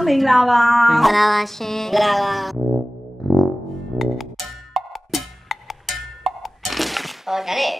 လုံးမင်္ဂလာပါမင်္ဂလာပါရှင်မင်္ဂလာပါဟောဒါနဲ့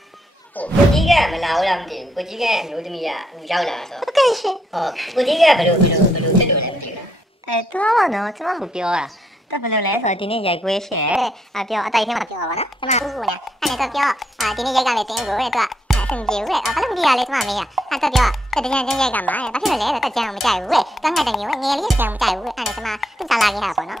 ဟိုကိုကြီးကမလာဘူးလားမသိဘူးကိုကြီးကအမျိုးသမီးကဟိုရောက်လာဆိုဟုတ်ကဲ့ရှင်ဟောကိုကြီးကဘယ်လိုဘယ်လိုဘယ်လိုတက်လို့လဲမသိဘူးလားအဲသူကနော်ကျွန်မကိုပြောတာတော့ဘယ်လိုလဲဆိုတော့ဒီနေ့ရိုက်ခွဲရှင်အပြောအတိုက်ထဲမှာပြောပါနော်ကျွန်မဥပ္ပဝနာအဲ့ဒါတော့ပြောအာဒီနေ့ရိုက်ကလည်းတင်းကိုတဲ့သူက အဆင်ပြေဘူးတဲ့ဘာလို့မပြေရလဲကျွန်မမေးရအဲ့တော့ပြောတကယ်ချင်းရိုက်ကမှာဘာဖြစ်လို့လဲတက်ကြအောင်မကြိုက်ဘူးတဲ့တန်းငတ်တယ်မျိုးငယ်လေးကြအောင်မကြိုက်ဘူးတဲ့အဲ့ဒါကျွန်မသူ့စာလာကြီးတာပေါ့နော်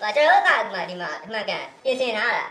ဟောကျွန်တော်ကဒီမှာဒီမှာအမှန်ကန်ပြင်ဆင်လာတာ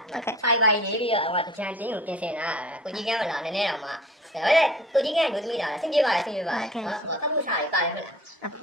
ဖိုင်ဖိုင်လေးပြီးတော့ဟိုတချန်တင်းကိုပြင်ဆင်လာတာကိုကြီးကမလာနည်းနည်းတော့မှဒါပေမဲ့ကိုကြီးကအမျိုးသမီးလာဆင်ပြေပါလေဆင်ပြေပါလေဟောဟောတမှုစားလေးပါတယ်ဟုတ်လား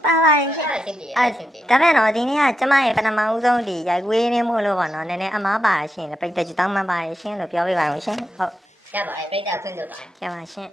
ပါပါရှင်အဲ့ဒါဆင်ပြေအဲ့ဆင်ပြေဒါမဲ့တော့ဒီနေ့ကကျမရဲ့ပထမဦးဆုံးဒီရိုက်ခွေးနေမို့လို့ပေါ့နော်နည်းနည်းအမားပါရှင်လေပိတ်သက်ကြီးတောင်းမှပါရှင်လို့ပြောပြပါဦးရှင်ဟုတ် ရပါတယ်ပြိတ္တာခွင့်လုပ်ပါတယ်ကျပါရှင်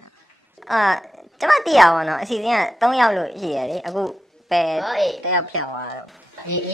အာကျမသိရပါတော့အစီအစဉ်က3ယောက်လို့ရှိရလေအခုပဲဟောအေးတယောက်ဖြတ်သွားတော့ဒီဒီ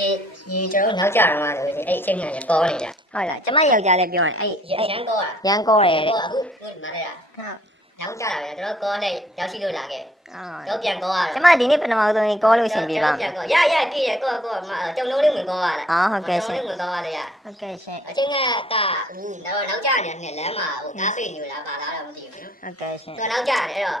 ဒီကျွန်တော်နောက်ကြတော့ဆိုရင်အဲ့အချိန်ကလည်းပေါ်နေတာဟုတ်လားကျမယောက်ျားလည်းပြောရင်အဲ့ရရန်ကောတာရန်ကောတယ်တဲ့ဟိုအခုခုဒီမှာလည်းဟုတ် နောက်ကြတာပဲကျွန်တော်ကောနဲ့ရောက်ရှိလို့လာခဲ့အော်တော့ပြန်ကောရကျမဒီနေ့ပထမဦးဆုံးကြီးကောလို့ရှင်ပြပါမယ်ပြန်ကောရရပြည့်ရကောကောမကျုံလုံးလေးဝင်ကောရတာအော်ဟုတ်ကဲ့ရှင်ကျုံလုံးဝင်ကောရလေရဟုတ်ကဲ့ရှင်အချိန်ကတာဦးတော့နောက်ကြနေတယ်လမ်းမှာဟိုကားဖိနေလားပါလားတော့မသိဘူးနော်ဟုတ်ကဲ့ရှင်ကျွန်တော်နောက်ကြတယ်အဲ့တော့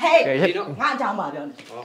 ဟေးငါအကြောင်းပါပြောနေဟဲ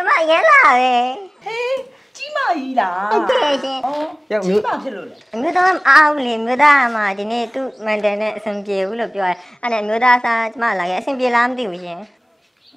အမရန်လာပဲဟေးကြီးမကြီးလားဟုတ်ကဲ့ရှင်ဩကြီးမဖြစ်လို့လေအမျိုးသားအားဦးလေမျိုးသားအမဒီနေ့သူ့မန်တန်နဲ့အဆင်ပြေဘူးလို့ပြောတယ်အဲ့ဒါမျိုးသားစားကျမလာခဲ့အဆင်ပြေလားမသိဘူးရှင်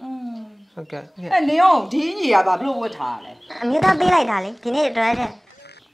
อืมဟုတ်ကဲ့အဲ့နေအောင်ဒီညီကဘာလို့ဝတ်ထားရလဲအမျိုးသားပေးလိုက်တာလေဒီနေ့အတွက်တဲ့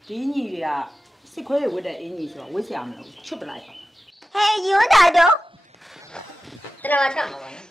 ဒီညီတွေကစစ်ခွဲတွေဝတ်တဲ့အင်ကြီးဆိုတော့ဝတ်ဆရာမလို့ချွတ်ပလိုက်ပါဟဲ့ယူတာတော့ကျွန်တော်ချက်မှာပါနော်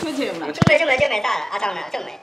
ချွတ်ချင်မလားကျုံမယ်ကျုံမယ်ကျုံမယ်စားတာအားဆောင်တာကျုံမယ်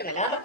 ကျုံမယ်နော်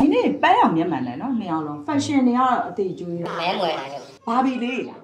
ဒီနေ့ပန်းအောင်မျက်မှန်တယ်နော်နှစ်ယောက်လုံး fashion တွေကတော့အသေးကျွေးတယ်မဲမွယ်တာညို့ဘာဘီလေးလား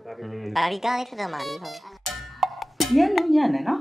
ဘာဒီကားလေးထက်တော့မှလीဟုတ်ညံ့လုံးညံ့တယ်နော်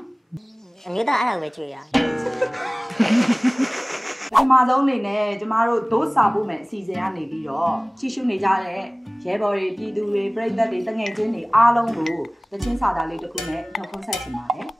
အမျိုးသားအဲ့ဒါကိုပဲကြွေးတာပထမဆုံးအနေနဲ့ကျမတို့ဒိုးစာဖို့မယ်အစီအစဉ်ကနေပြီးတော့ကြည့်ရှုနေကြတဲ့ရဲဘော်တွေပြည်သူတွေပြည်သက်တွေတငယ်ချင်းတွေအားလုံးကိုသချင်းစာသားလေးတစ်ခုနဲ့နှုတ်ခွန်းဆက်ချင်ပါတယ်။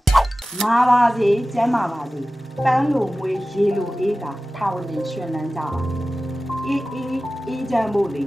မာပါစေကျမ်းမာပါစေပန်းလိုမွေးရေလိုအေးကထာဝတင်ရှင်လန်းကြပါစေ။အေးအေးအေးချမ်းဖို့လေ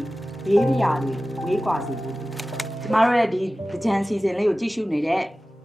ဘေးပြာတွေဝေးကွာစေဖို့ကျမတို့ရဲ့ဒီကြံစီစဉ်လေးကိုကြည့်ရှုနေတဲ့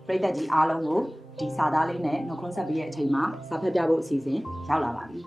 ပြည်သက်ကြီးအားလုံးကိုဒီစာသားလေးနဲ့နှုတ်ခွန်းဆက်ပြီးတဲ့အချိန်မှာစာဖတ်ပြဖို့အစီအစဉ်ရောက်လာပါပြီ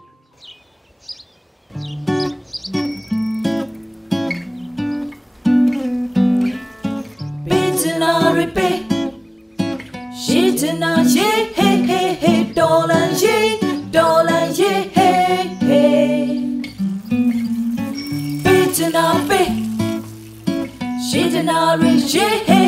။ 只那耶嘿嘿嘿，哆啦耶，哆啦耶嘿嘿。贝只那贝，西只那瑞耶嘿。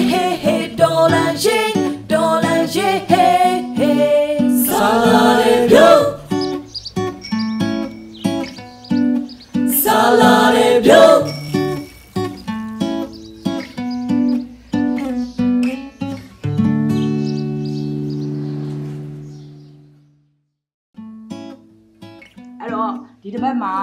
တော့ဒီတစ်ပတ်မှာ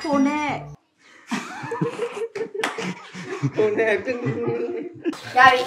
ခိုနဲ့ကိုနဲ့တင်းရပြီ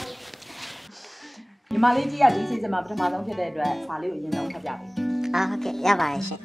ညီမလေးကြီးကဒီစီဇန်မှာပထမဆုံးဖြစ်တဲ့အတွက်စာလေးကိုအရင်ဆုံးဖတ်ပြပေးအာဟုတ်ကဲ့ရပါတယ်ရှင်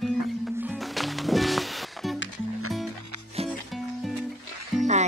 အာ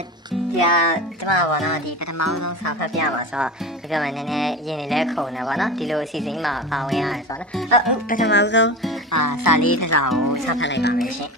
ကြာကျမဘာနော်ဒီပထမဆုံးစာဖတ်ပြပါဆိုတော့ဒီကမှနည်းနည်းရင်နေလဲခုံနေပါနော်ဒီလိုအစီအစဉ်မှာပါဝင်ရတယ်ဆိုတော့နော်အပထမဆုံး အာစာလေးတစ်စောင်ကိုစာဖတ်လိုက်ပါမယ်ရှင်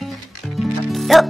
တို့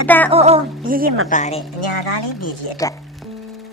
အတန်အိုးအိုးရေးရေးမပါတဲ့အညာသားလေးပြည်ကြီးအတွက်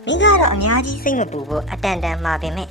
မိကတော့အများကြီးစိတ်မပူဖို့အတန်တန်မှာပင်မဲ့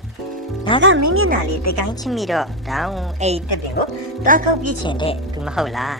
ငါကမင်းမျက်နှာလေးတကိုင်းချစ်မိတော့တောင်းအိတ်တက်ပင်ကိုတောက်ကုတ်ပြချင်တဲ့သူမဟုတ်လား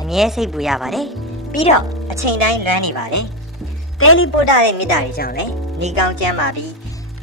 အမြဲစိတ်ပူရပါတယ်ပြီးတော့အချိန်တိုင်းလွမ်းနေပါတယ်တဲလီပို့တာတဲ့မိသားတွေကြောင့်လေနေကောင်းကျမ်းပါပြီ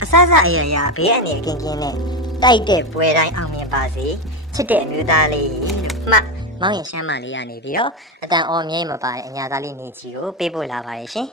အဆအဆအရာရာဘေးအန္တရာယ်ကင်းကင်းနဲ့တိုက်တဲ့ပွဲတိုင်းအောင်မြင်ပါစေ ချစ်တဲ့အမျိုးသားလေးလို့မှတ်မောင်ရင်ရှမ်းမလေးရနေပြီးတော့အတန်အော်မြဲမပါတဲ့အညာသားလေးနေကြီးကိုပေးပို့လာပါတယ်ရှင်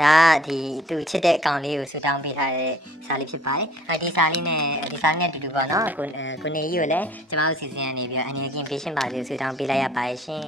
ဒါကဒီသူချစ်တဲ့အကောင်လေးကိုဆူတောင်းပေးထားတဲ့စာလေးဖြစ်ပါတယ်အဲဒီစာလေးနဲ့ဒီစာလေးနဲ့အတူတူပေါ့နော်ကိုအဲကိုနေကြီးကိုလည်းကျမတို့စီစဉ်ရနေပြီးတော့အနေကင်းပေးရှင်းပါစေဆူတောင်းပေးလိုက်ရပါတယ်ရှင်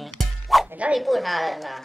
နောက်ဒီပို့ထားတယ်မှာ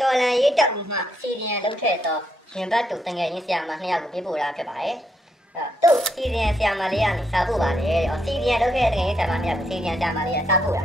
တော်လန်ရေးတက်မှစီရီယံလောက်ထည့်တော့ရင်ဘတ်တူတငယ်ချင်းဆရာမနှစ်ယောက်ကိုပြေးပို့တာဖြစ်ပါတယ် အဲ့တော့သူ့စီရီယံဆရာမလေးကနေစာပို့ပါတယ်ဟောစီရီယံလောက်ခဲ့တဲ့တငယ်ချင်းဆရာမနှစ်ယောက်ကိုစီရီယံဆရာမလေးကစာပို့တာ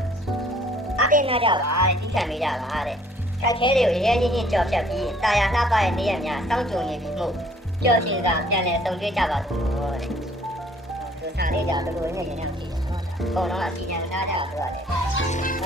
အားတင်းလာကြပါတဲ့တိခံမိကြပါတဲ့ခက်ခဲတွေကိုရဲချင်းချင်းကြော်ဖြတ်ပြီးတာယာလှပရဲ့နေရများစောင့်ကြုံနေပြီမို့ကြော်ရှင်ကပြန်လဲတုံတွေ့ကြပါလို့တဲ့သူစားလေးကြတော့ဘယ်လိုညနေနေကြည့်တော့ဘုံတော့အစီအစဉ်ထားကြပါဆိုရတယ်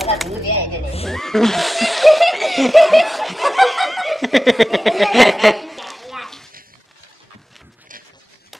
ဘာကဘူးပြည့်နေတယ်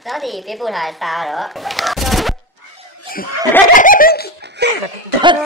တော့ဒီပေးပို့လာတဲ့စားတော့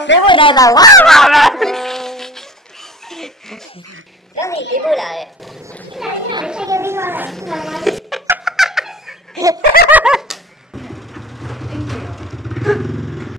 ဒီဘက်တော့ဝါဝါဝါတော့ဒီပေးပို့လာတဲ့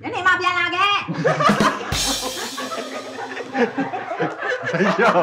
ညနေမှပြန်လာခဲ့ရော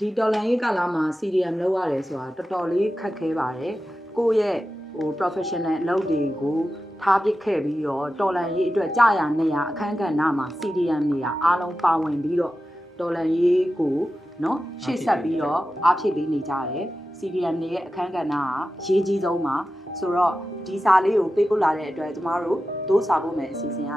ဒီတော်လန်ရေးကာလမှာ CDM လုပ်ရတယ်ဆိုတာတော်တော်လေးခက်ခဲပါတယ်ကိုယ့်ရဲ့ ဟို professional အလုပ်တွေကိုထားပစ်ခဲ့ပြီးတော့တော်လန်ရေးအတွက်ကြာရနေရအခန်းကဏ္ဍမှာ CDM နေရအားလုံးပါဝင်ပြီးတော့တော်လန်ရေးကိုနော်ရှေ့ဆက်ပြီးတော့အားဖြစ်ပေးနေကြတယ် CDM နေရဲ့အခန်းကဏ္ဍကအရေးကြီးဆုံးပါဆိုတော့ဒီစာလေးကိုပေးပို့လာတဲ့အတွက်ကျမတို့ဒိုးစာဖို့မယ်အစီအစဉ်က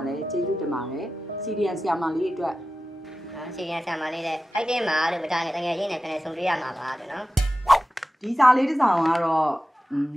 လည်းကျေးဇူးတင်ပါတယ် CDM ဆရာမလေးအတွက် CDM ဆရာမလေးလည်းအဲ့ဒီမှာလို့မထားနဲ့တကယ်ရင်းနဲ့ပြန်ဆုံတွေ့ရမှာပါလို့နော်ဒီစာလေးတစ်စာကတော့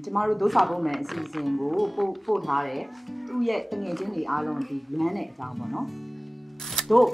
ကျမတို့ဒုစာပုံမယ်အစီအစဉ်ကိုပို့ပို့ထားတယ်သူ့ရဲ့တငယ်ချင်းတွေအားလုံးဒီလမ်းတဲ့အကြောင်းပေါ့နော်တို့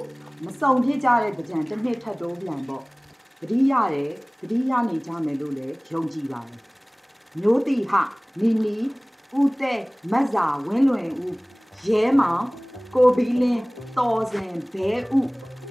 မစုံဖြစ်ကြတဲ့ကြံတစ်နှစ်ထပ်တိုးပြန်ပေါ့ပတိရတယ်ပတိရနေကြမယ်လို့လည်းယုံကြည်ပါတယ်မျိုးတိဟနီနီဦးတဲ့မတ်စာဝင်းလွင်ဦးရဲမောင်ကိုဘီလင်းတော်စင်ဘဲဥ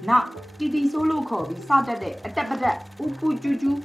နောက်တီတီဆိုးလို့ခေါ်ပြီးစတက်တဲ့အတက်ပတက်ဥပူကျူးကျူး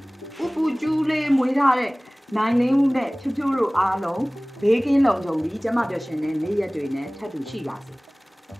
ဥပူကျူးလေးမွေးထားတဲ့ နိုင်လင်းဦးနဲ့ဖြူဖြူတို့အားလုံးဘေးကင်းလုံခြုံပြီးကျမပြောရှင်တဲ့နေ့ရက်တွေနဲ့ထပ်တူရှိပါစေ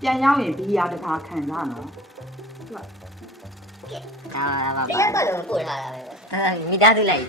ပြန်ရောက်ရင်ဘီယာတခါခံကြနော်ဒါပါတပါရက်ပတ်လုံးပို့ထားတာပဲမိသားစုလိုက်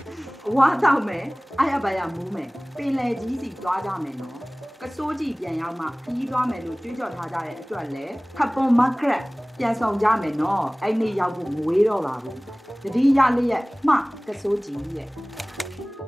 ဝါတော့မယ်အားရပါရမူးမယ်ပင်လေကြီးစီသွားကြမယ်နော်ကစိုးကြီးပြန်ရောက်မှခီးသွားမယ်လို့ကြွေးကြော်ထားကြတဲ့အတွက်လည်းခပ်ပွန်မကရက်ပြန်ဆောင်ကြမယ်နော်အဲ့နေ့ရောက်ဖို့မဝေးတော့ပါဘူးတတိယလေးရက်မှကစိုးကြီးရဲ့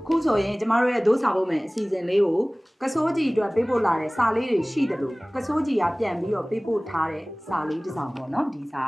ခုဆိုရင်ကျမတို့ရဲ့ဒိုးဆောင်ဖို့မယ်အစီအစဉ်လေးကိုကစိုးကြီးအတွက်ပေးပို့လာတဲ့စာလေးတွေရှိတယ်လို့ကစိုးကြီးကပြန်ပြီးတော့ပေးပို့ထားတဲ့စာလေးတစ်စောင်ပေါ့နော်ဒီစာ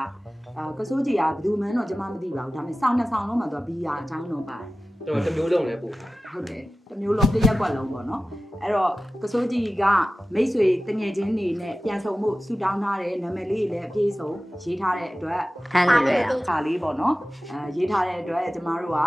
အာကစိုးကြီးကဘယ်သူမှန်းတော့ကျမမသိပါဘူးဒါပေမဲ့စောင်းနှစ်ဆောင်လုံးမှာသူကဘီယာအကြောင်းတော့ပါတယ် ကျွန်တော်တစ်မျိုးလုံးလည်းပို့ထားဟုတ်တယ်တစ်မျိုးလုံးတစ်ရက်ကွက်လုံးပေါ့နော်အဲ့တော့ကစိုးကြီးကမိတ်ဆွေတငယ်ချင်းတွေနဲ့ပြန်ဆုံမှုဆူတောင်းထားတဲ့နာမည်လေးတွေလည်းအပြည့်စုံရေးထားတဲ့အတွက်ဟန်လို့ရစာလေးပေါ့နော်အဲရေးထားတဲ့အတွက်ကျမတို့က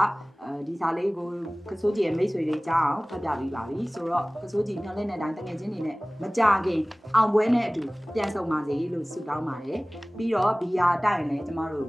အဲဒီစာလေးကိုကစိုးကြီးရဲ့မိတ်ဆွေတွေကြားအောင်ဖတ်ပြပြီးပါပြီဆိုတော့ကစိုးကြီးမျှော်လင့်တဲ့အတိုင်းတငယ်ချင်းတွေနဲ့မကြခင်အောင်ပွဲနဲ့အတူပြန်ဆုံပါစေလို့ဆုတောင်းပါတယ်ပြီးတော့ဘီယာတိုက်ရင်လည်းကျမတို့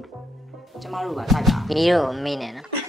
ကျမတို့ကတိုက်ပါမီးတို့မေးနေနော်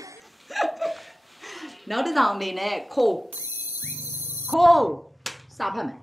နောက်တစ်ဆောင်အနေနဲ့ခိုးခိုးစာဖတ်မယ်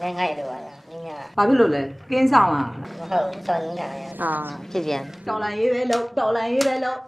ငယ်ငယ်လို့ပါလားနင်းကဘာဖြစ်လို့လဲကင်းဆောင်อ่ะမဟုတ်ဆောင်းနေတာရအာဖြစ်ပြန်တော်လန်ရေးပဲလို့တော်လန်ရေးပဲလို့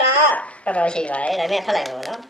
စားတော်တော်ရှိပါတယ်ဒါပေမဲ့ဖတ်လိုက်တော့နော်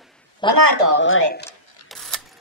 မမတော်တဲ့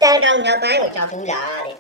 တန်တောင်ညပိုင်းကိုကြောက်ဘူးလားတဲ့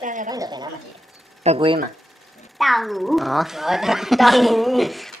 တန်တောင်ညပိုင်းလားမကြည့်ပကွေးမှာတောင်ဘူးဟောဟောတောင်ဘူး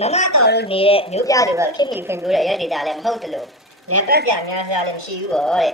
မမတော်လို့နေတဲ့မျိုးပြတွေကခိခိဖွင့်ပြတဲ့ရဲဒေတာလည်းမဟုတ်တယ်လို့နေပတ်ကြများစားလည်းမရှိဘူးပေါ့တဲ့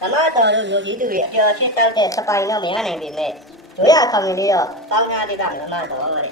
မမတော်လို့လူကြီးသူတွေအကျော်ဖြစ်တောက်တဲ့စပိုင်တော့မရနိုင်ပေမဲ့တို့ရခေါင်းလေးတော့ပေါင်းထားတဲ့ကမမတော်တဲ့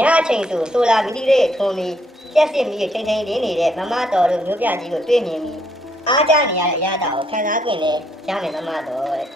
ညအချိန်ဆိုဆိုလာမီတီလေးထုံပြီးကျက်စစ်မီးချိန်ချိန်လေးနေတဲ့မမတော်လို့မျိုးပြကြီးကိုတွေ့မြင်ပြီးအားကြနေရတဲ့အရာတော်ကိုခံစား권နဲ့ရမယ်မမတော်တဲ့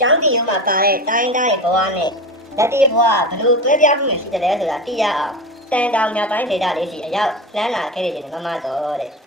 ကျောင်းတီရုံးမှာပါတဲ့တိုင်းတိုင်းရဲ့ဘဝနဲ့ လက်တီဘဝဘယ်လိုတွဲပြမှုရှိတယ်လဲဆိုတာသိရအောင်တန်တောင်မြောက်ပိုင်းဒေသလေးစီအရောက်လမ်းလာခဲ့တဲ့ချိန်မမတော်တဲ့အဲ့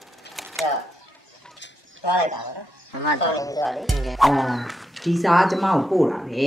တော့သွားလိုက်ပါတော့မမတော်တော့လို့ပြောလေငယ်အော်ဒီစာကကျမကိုပို့တာပဲ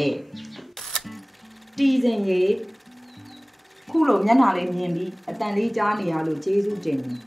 တီးစင်ကြီးခုလိုမျက်နှာလေးမြင်ပြီးအတန်လေးကြားနေရလို့ကျေးဇူးတင်တယ်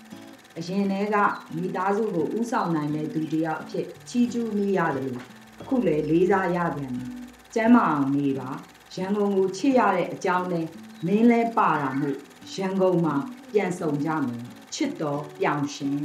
အရင်တည်းကမိသားစုကိုဥဆောင်နိုင်တဲ့သူတယောက်အဖြစ်ချီးကျူးမိရတယ်လို့အခုလေလေးစားရပြန်တယ်ကျမ်းမအောင်နေပါ ရန်ကုန်ကိုချစ်ရတဲ့အကြောင်းနဲ့မင်းလဲပါတာမို့ရန်ကုန်မှာပြန်ဆောင်ကြမယ်ချစ်တော်ပြောင်ရှင်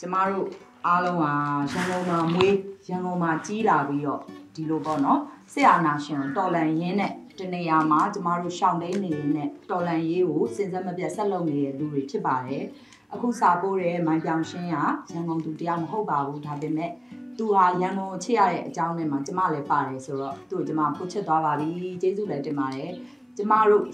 ကျမတို့အားလုံးဟာရန်ကုန်မှာမွေးရန်ကုန်မှာကြီးလာပြီးတော့ဒီလိုပေါ့နော်ဆရာနာရှင်ကိုတော်လန်ရင်းနဲ့တနေရာမှာကျမတို့ရှောင်းတိန်နေရင်းနဲ့တော်လန်ရေးကိုစင်စက်မပြတ်ဆက်လုပ်နေတဲ့လူတွေဖြစ်ပါတယ်အခုစာပိုးတဲ့မိုင်းပြောင်ရှင်းကရန်ကုန်သူတရားမဟုတ်ပါဘူးဒါပေမဲ့ သူဟာရန်ကုန်ချစ်ရတဲ့အကြောင်းနဲ့မှာကျမလည်းပါတယ်ဆိုတော့သူ့ကိုကျမပို့ချစ်သွားပါပြီကျေးဇူးလည်းတင်ပါတယ်ကျမတို့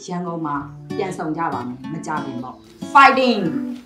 ရန်ကုန်မှာပြန်ဆောင်ကြပါမယ်မကြခင်ပေါ့ fighting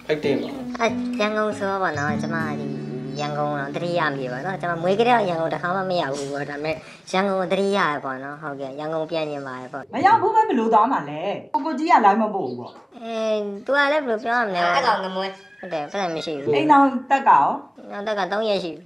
ဖိုက်တင်ပါအဲရန်ကုန်ဆိုတော့ဗောနော်ကျမဒီရန်ကုန်တော့တတိယမြေပါနော်ကျမမွေးကလေးရန်ကုန်တစ်ခါမှမရဘူးဗောဒါပေမဲ့ရန်ကုန်တတိယရပေါ့နော်ဟုတ်ကဲ့ရန်ကုန်ပြန်နေပါတယ်ဗောမရောက်ဘူးပဲဘယ်လိုသွားမှာလဲကိုကိုကြီးကလိုင်းမပို့ဘူးပေါ့အဲ तू ကလည်းဘယ်လိုပြောရမလဲအဲ့ကောင်ငမွေးဟုတ်တယ်ပတ်သက်မရှိဘူးအိမ်အောင်တက်ကရောနောက်တက်က3ရက်ရှိပြီ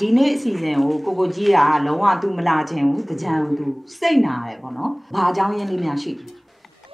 ဒီနေ့အစီအစဉ်ကိုကိုကိုကြီးကလုံးဝသူမလာခြင်းဘူးကြံသူစိတ်နာတယ်ပေါ့နော်။ဘာအကြောင်းရင်းလေးများရှိလဲ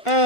အဲ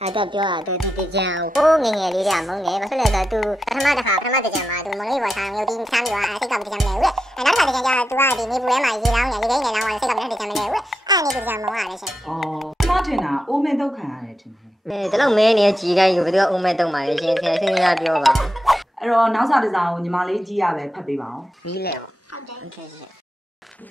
အဲ့တော့ပြောတာ तू ဒီကြံဟိုးငငယ်လေးကမုန်းတယ်ဘာဖြစ်လဲဆိုတော့ तू ပထမတစ်ခါပထမတစ်ကြံမှာ तू မလေးပေါ်ဆောင်ရုပ်ဒီချမ်းပြီးတော့စိတ်ကမကြံမလဲဘူးအဲနောက်တစ်ခါတစ်ကြံကျတော့ तू ကဒီနေပူထဲမှာရေလောင်းနေလေကိန်းနေလောင်းနေစိတ်ကမကြံမလဲဘူးအဲ့နေ तू ကြံမုန်းရတယ်ရှင် ။အော်ကျမထင်တာအိုးမင်းဒုက္ခံရတယ်ထင်တယ် အဲဒါတော့မဲနေကြီးကိုင်းကိုဘယ်သူကအုံးမဲ့တုံးပါလေရှင်ဆရာစဉ်းစားပြောပါ ။ အဲ့တော့နောက်စားတစ်စားကိုညီမလေးကြီးရပဲဖတ်ပေးပါအောင် ဒီလေဟုတ်တယ်โอเคရှင်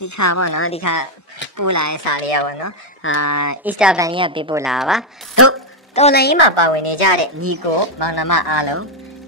ဒီခါပေါ့နော်ဒီခါပို့လာတဲ့စာလေးရပါတော့အာအစ်စတာဘန်ကြီးကပေးပို့လာပါတို့တော်လိုင်းကြီးမှာပါဝင်နေကြတဲ့ညီကိုမောင်နှမအားလုံး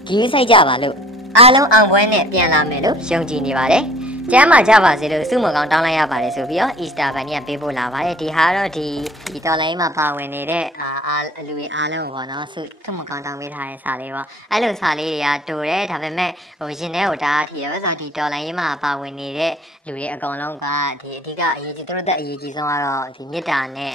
ဂီးဆိုင်ကြပါလို့အားလုံးအောင်ပွဲနဲ့ပြန်လာမယ်လို့ယုံကြည်နေပါတယ် ကျမ်းမာကြပါစေလို့စုမကောင်တောင်းလိုက်ရပါတယ်ဆိုပြီးတော့ Easter Bunny ကပေးပို့လာပါတယ်ဒီဟာတော့ဒီဒီတော်လိုင်းမှာပါဝင်နေတဲ့အာအာအလူတွေအားလုံးပေါ့နော်စုစုမကောင်တောင်းပေးထားတဲ့စာလေးပေါ့အဲ့လိုစာလေးတွေကတူတယ်ဒါပေမဲ့ဟိုရင်ထဲကိုဒါထီတယ်ပဲဆိုတော့ဒီတော်လိုင်းမှာပါဝင်နေတဲ့လူတွေအကောင်လုံးကဒီအဓိကအရေးကြီးသူတို့တက်အရေးကြီးဆုံးကတော့ဒီမေတ္တာနဲ့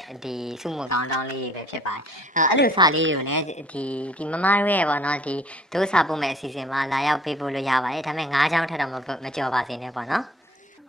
ဒီစုမကောင်တောင်းလေးတွေပဲဖြစ်ပါတယ်အဲ့လိုစာလေးတွေကိုလည်းဒီဒီမမတို့ရဲ့ပေါ့နော်ဒီဒုစာပို့မဲ့အစီအစဉ်မှာလာရောက်ပေးပို့လို့ရပါတယ်ဒါပေမဲ့၅ချောင်းထက်တော့မကြော်ပါစေနဲ့ပေါ့နော်။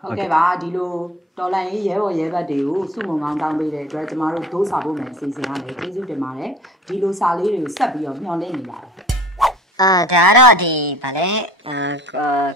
ဟုတ်ကဲ့ပါဒီလိုတော်လိုင်းရေးရဲဘော်ရဲဘက်တွေကိုစုမုံကောင်းတောင်းပေးတဲ့အတွက်ကျမတို့ဒိုးစာဖို့မယ်အစီအစဉ်ကလည်းကျေးဇူးတင်ပါတယ်။ဒီလိုစာလေးတွေကိုဆက်ပြီးတော့မျှော်လင့်နေပါတယ်အာဒါကတော့ဒီဗာလဲအာ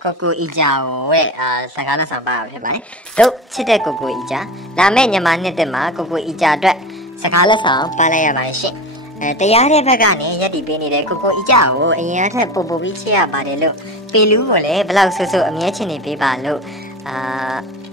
ကိုကိုအီဂျာကိုရဲ့အာစကားနဲ့ဆောင်ပါဖြစ်ပါတယ်။တို့ချစ်တဲ့ကိုကိုအီဂျာလာမယ့်ညမနှစ်သက်မှာကိုကိုအီဂျာအတွက်စကားလက်ဆောင်ပါလိုက်ရပါတယ်ရှင်။အဲတရားတဲ့ဘက်ကနေရက်တီပေးနေတဲ့ကိုကိုအီဂျာကိုအရင်အထက်ပို့ပို့ပြီးချစ်ရပါတယ်လို့ပေလူးကိုလည်းဘလောက်ဆူဆူအမြဲချစ်နေပေးပါလို့ အာ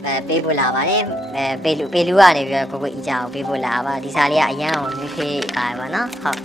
အဲပေးဖို့လာပါတယ်အဲပေလူပေလူကနေပြီးတော့ကိုကိုအီဂျာကိုပေးဖို့လာပါဒီစားလေးကအရန်အောင်နွေးခေးပါပါနော်ဟုတ်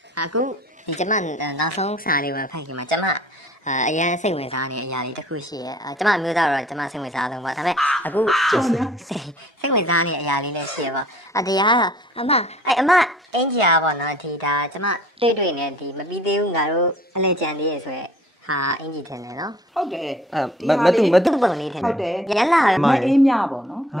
အခုဒီကျမနောက်ဆုံးစားလေးပဲဖိုက်ခင်မှာကျမအဲအရန်စိတ်ဝင်စားနေတဲ့အရာလေးတစ်ခုရှိရဲအဲကျမအမျိုးသားတော့ကျမစိတ်ဝင်စားဆုံးပေါ့ဒါပေမဲ့အခုစိတ်ဝင်စားနေတဲ့အရာလေးလည်းရှိရပါအတရားကအမအဲအမအင်ဂျီယာပေါ့နော်ဒီဒါကျမတွေ့တွေ့နေဒီမပြီးသေးဘူးငါတို့အလဲကြံသေးရဆိုရဲ ဟာအင်ဂျီထင်တယ်နော်။ဟုတ်တယ်အဲမမတူမတူသူ့ပုံလေးထင်ဟုတ်တယ်ရလာမအေးမြပေါ့နော်မ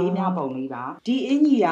အေးမြပုံလေးပါဒီအင်ကြီးက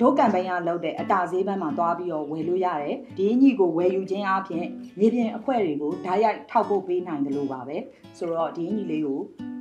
ဒုတ်ကံပိုင်းကလောက်တဲ့အတာဈေးဘန်းမှာသွားပြီးတော့ဝယ်လို့ရတယ်ဒီအင်ကြီးကိုဝယ်ယူခြင်းအပြင်မြေပြင်အခွဲတွေကိုဓာတ်ရိုက်ထောက်ဖို့ပေးနိုင်တယ်လို့ပါပဲဆိုတော့ဒီအင်ကြီးလေးကို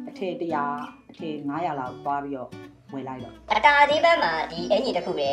အထည်100အထည်900လောက်သွားပြီးတော့ဝယ်လိုက်တော့အတာဒီဘက်မှာဒီအင်ကြီးတစ်ခုပဲ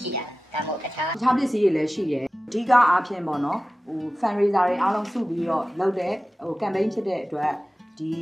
ရှိတာဒါမှမဟုတ်တခြားတခြားပစ္စည်းတွေလည်းရှိတယ်အ ဓိကအားဖြင့်ပေါ့နော်ဟို fundraiser တွေအားလုံးစုပြီးတော့လုပ်တဲ့ဟို campaign ဖြစ်တဲ့အတွက်ဒီ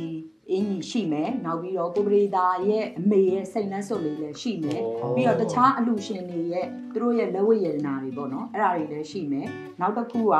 အင်ကြီးရှိမယ်နောက်ပြီးတော့ကိုပရိသာရဲ့အမေရဲ့စိတ်နှက်စွပ်လေးလည်းရှိမယ်ပြီးတော့တခြားအလူရှင်တွေရဲ့သူတို့ရဲ့လက်ဝတ်ရတနာတွေပေါ့နော်အဲ့ဒါတွေလည်းရှိမယ်နောက်တစ်ခုက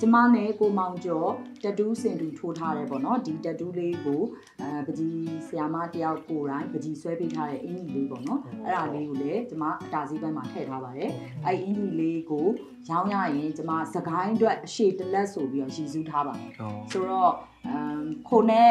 ကျမနဲ့ကိုမောင်ကျော်တတူးစင်တူထိုးထားတယ်ပေါ့နော်ဒီတတူးလေးကိုအဲပကြီးဆရာမတယောက်ကိုယ်တိုင်ပကြီးဆွဲပေးထားတဲ့အင်ကြီးလေးပေါ့နော်အဲ့ဒါလေးကိုလည်းကျမအတားစီးပိုင်းမှာထည့်ထားပါတယ်အဲ့အင်ကြီးလေးကိုရောင်းရရင်ကျမစကိုင်းအတွက်အရှိတလက်ဆိုပြီးတော့ရည်စူးထားပါတယ်ဆိုတော့အမ်ခိုနဲ့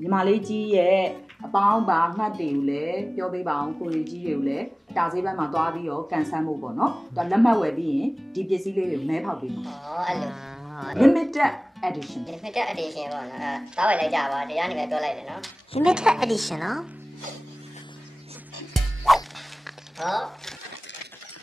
ညီမလေးကြီးရဲ့အပေါင်းပါမှတ်တွေကိုလည်းပြောပေးပါအောင်ကိုရီကြီးတွေကိုလည်းအတာဈေးဘက်မှာသွားပြီးတော့ကန်ဆန်းဖို့ပေါ့နော်။သူကလက်မှတ်ဝယ်ပြီးရင်ဒီပစ္စည်းလေးတွေကိုမဲဖောက်ပေးမှာဟောအဲ့လို limited edition limited edition ပေါ့နော်အဲတားဝယ်လိုက်ကြပါတရားနေပဲပြောလိုက်တယ်နော် limited edition နော်ဟော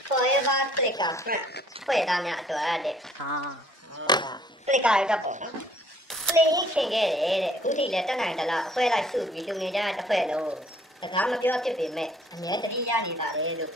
forever flicker friend ဖွဲ့သားများအတွက်တဲ့ဟာ flicker ရတော့ပေါ့နော်ပ လင်းကြီးခင်ခဲ့တယ်တဲ့အခုထိလည်းတက်နိုင်တယ်လားအဖွဲလိုက်စုပြီးလူနေကြတဲ့တစ်ဖွဲ့လုံးစကားမပြောဖြစ်ပေမဲ့အများတတိယနေပါလေလို့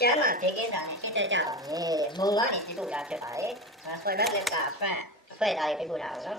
ကျမ်းမှာဒေကိစ္စနဲ့ရှင်းတတ်ကြပါမယ်မုံကနေပြပို့တာဖြစ်ပါတယ်အဲ forever flicker friend အဖွဲ့သားတွေပြပို့တာပေါ့နော်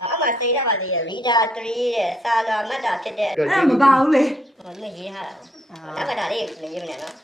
အောက်မှာစေးရပါသေးတယ် reader 3တဲ့စာလွာမှတ်တာဖြစ်တဲ့အဲ့ဒါမပါဘူးလေဟိုလူရေးထားတာတက္ကတာလေးမရေးမနဲ့နော်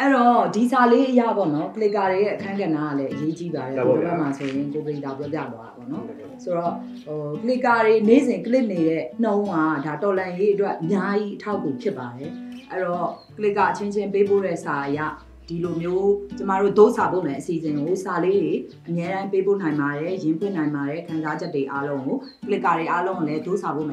အဲ့တော့ဒီစာလေးအရာပေါ့နော် clicker တွေရဲ့အခန်းကဏ္ဍကလည်းအရေးကြီးပါတယ်ဒီဘက်မှာဆိုရင်ကိုပရိဒါပြောပြသွားတာပေါ့နော်ဆိုတော့ဟို clicker တွေနေ့စဉ် click နေတဲ့နှုံးကဒါတော်လန်ရေးအတွက်အများကြီးအထောက်အကူဖြစ်ပါတယ်အဲ့တော့ clicker အချင်းချင်းပေးပို့တဲ့စာအရ ဒီလိုမျိုးကျမတို့ဒုစာဖို့မယ်အစီအစဉ်ကိုစာလေးတွေအများအားပေးဖို့နိုင်ပါတယ်ရင်းပွင့်နိုင်ပါတယ်ခံစားချက်တွေအားလုံးကိုကလစ်ကာတွေအားလုံးကိုလည်းဒုစာဖို့မ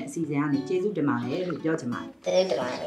ယ်အစီအစဉ်ကနေကျေးဇူးတင်ပါတယ်လို့ပြောချင်ပါတယ် ကျေးဇူးတင်ပါတယ်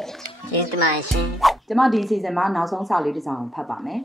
ကျေးဇူးတင်ပါတယ်ရှင် ကျမဒီအစီအစဉ်မှာနောက်ဆုံးစာလေးတစ်စောင်ဖတ်ပါမယ်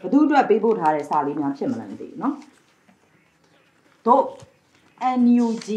ဘသူအတွက်ပေးပို့ထားတဲ့စာလေးများဖြစ်မလားမသိဘူးเนาะတို့ NUG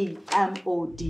MOD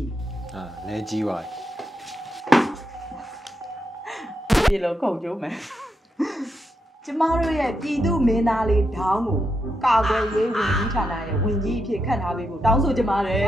အာလဲကြီးပါ ပြေလို့ခုန်ကျုံးမယ် ကျမတို့ရဲ့ပြည်သူမင်းသားလေးဒေါင်းကိုကာကွယ်ရေးဝန်ကြီးဌာနရဲ့ဝန်ကြီးအဖြစ်ခန့်ထားပေးဖို့တောင်းဆိုချင်ပါတယ်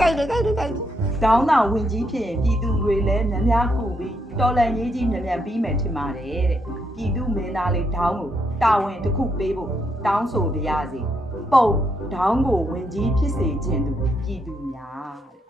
ကြိုက်တယ်ကြိုက်တယ်ကြိုက်တယ်ဒေါင်းသာဝင်ကြီးဖြစ်ရင်ပြည်သူတွေလည်းများများကူပြီးတော်လန်ရေးကြီးမြန်မြန်ပြီးမယ်ထင်ပါတယ်တဲ့ပြည်သူမင်းသားလေးဒေါင်းကိုတာဝန်တစ်ခုပေးဖို့တောင်းဆိုကြရစီပုံဒေါင်းကိုဝင်ကြီးဖြစ်စေခြင်းသူပြည်သူများတဲ့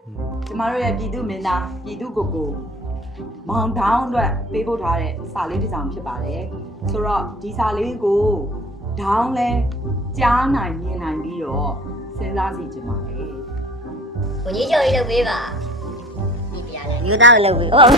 ကျမတို့ရဲ့ပြည်သူမင်းသားပြည်သူကိုကို မောင်ဒေါင်းအတွက်ပေးဖို့ထားတဲ့စာလေးတစ်စောင်ဖြစ်ပါတယ်ဆိုတော့ဒီစာလေးကိုဒေါင်းလဲကြားနိုင်မြင်နိုင်ပြီးတော့စဉ်းစားစီချင်ပါတယ် ကိုကြီးကျော်ကြီးလုပ်ပေးပါဒီတရားလဲ ယူသားလုပ်ပြီးဟုတ်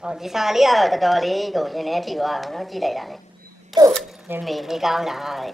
ဟောဒီစာလေးကတော့တော်တော်လေးကိုရင်ထဲထိသွားတာเนาะကြည့်လိုက်တာလေသူ့မေမေနေကောင်းလားတဲ့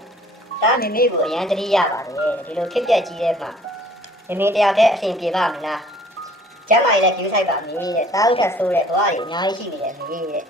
ဒါမေမေကိုအရန်တတိရပါတယ်ဒီလိုခက်ပြက်ကြီးတဲ့မှာမေမေတယောက်တည်းအဆင်ပြေပါမလား ကျမ်းမာရေးလည်းကျူးဆိုင်ပါမင်းရဲ့တားဥထဆိုးတဲ့ဘဝတွေအများကြီးရှိနေတယ်မင်းရဲ့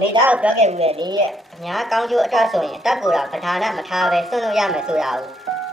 မိသားကိုပြောခဲ့ပြီးတဲ့လေးရဲ့အများကောင်းကျိုးအတွက်ဆိုရင်အတက်ကိုယ်တော်ပဌာနမထားပဲဆွလို့ရမယ်ဆိုတာကို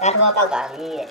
ဒါတော့ပေါက်ပါလေတဲ့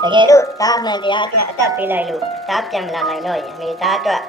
တကယ်လို့ဒါအမှန်တရားအတွက်အသက်ပေးလိုက်လို့ဒါပြန်မလာနိုင်တော့ရင်အမေဒါအတွက်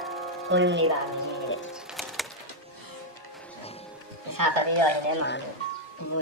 ကိုယ်နေပါမယ်တဲ့။စာပရိယောရင်ထဲမှာလို့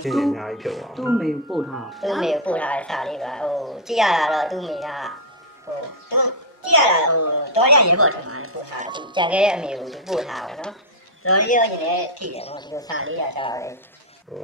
ကျေးဇူးအများကြီးဖြစ်သွားသူ့အမေကိုပို့ထားအောင်သူ့အမေကိုပို့ထားတဲ့စာလေးပါဟိုကြည့်ရတာတော့သူ့အမေကဟိုသူ ကြည့်ရတာဟိုတော့ရရင်ပို့တယ်မှာပို့ထားတယ်ကြံခဲ့တဲ့အမေကိုသူပို့ထားပါတော့။တော်လေးရောရင်လည်းထိတယ်နော်ဒီလိုစာလေးရတော့တယ်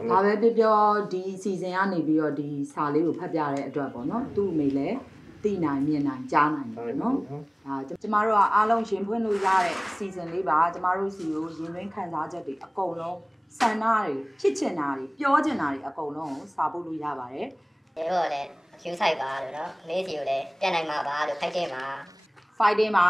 ။ဘာပဲပြောပြောဒီစီဇန်ကနေပြီးတော့ဒီစာလေးကိုဖတ်ပြတဲ့အတွက်ပေါ့နော်။သူ့အမေလည်းသိနိုင်မြင်နိုင်ကြားနိုင်တယ်နော်။ဒါကျမတို့ကအားလုံးရင်ဖွင့်လို့ရတဲ့စီဇန်လေးပါကျမတို့စီကိုရင်သွင်းခံစားချက်တွေအကုန်လုံးဆန္ဒတွေဖြစ်ချင်တာတွေပြောချင်တာတွေအကုန်လုံးကိုစာပို့လို့ရပါတယ်။ဒီတော့လည်း အကျူးဆိုင်ပါလို့နော်။အမေစီကိုလည်းပြန်နိုင်မှာပါလို့ခိုက်တယ်မှာ။ Friday မှာ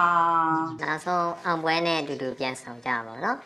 နောက်ဆုံးအောင်ပွဲနဲ့အတူတူပြန်ဆောင်ကြပါတော့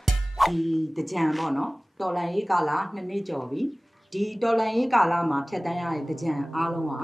ဒီတကြံပေါ့နော်။တော်လန်ရေးကာလနှစ်နှစ်ကျော်ပြီ။ဒီတော်လန်ရေးကာလမှာဖြတ်တန်းရတဲ့တကြံအားလုံးက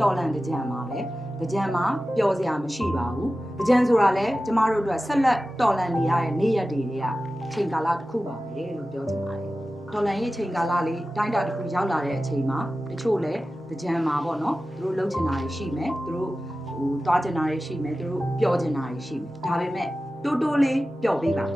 တော်လန်တကြံမှာပဲ။တကြံမှာပျော်စရာမရှိပါဘူး။တကြံဆိုတာလည်းကျမတို့အတွက်ဆက်လက်တော်လန်နေရတဲ့နေ့ရက်တွေတွေကချိန်ကာလတစ်ခုပါပဲလို့ပြောချင်ပါတယ်။ တော်လန်ရေးချိန်ကာလလေးတိုင်းတာတစ်ခုရောက်လာတဲ့အချိန်မှာတချို့လည်းတကြံမှာပေါ့နော်။သူတို့လှုပ်ချင်တာတွေရှိမယ်။သူတို့ဟိုသွားချင်တာတွေရှိမယ်။သူတို့ပျော်ချင်တာတွေရှိမယ်။ဒါပေမဲ့တိုးတိုးလေးပျော်ပေးပါ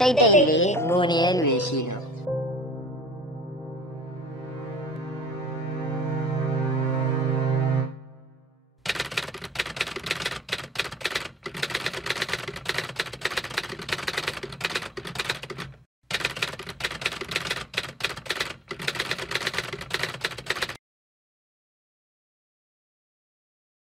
တိတ်တိတ်လေးငိုနေတဲ့လူတွေရှိတော့